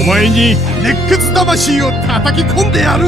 お前に熱血魂を叩き込んでやる。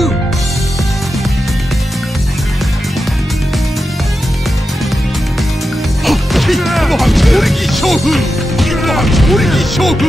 この半攻撃勝負この半攻撃勝負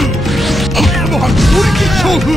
この半攻撃勝負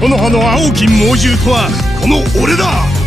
この葉の青き猛獣とはこの俺だ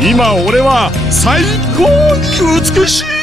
今俺は最高に美しい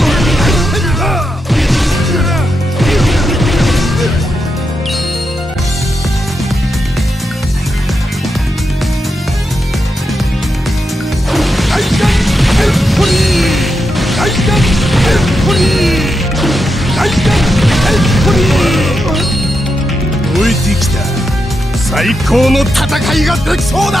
最高の戦いができそうだ。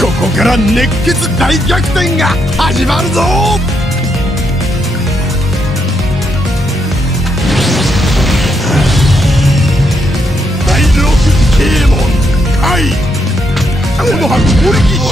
ここから熱血大逆転が始まるぞ。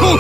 これ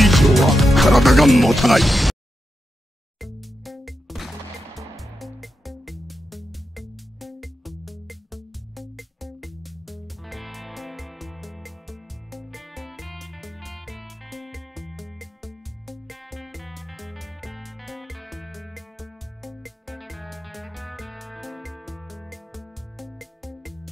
以上は体が持たない。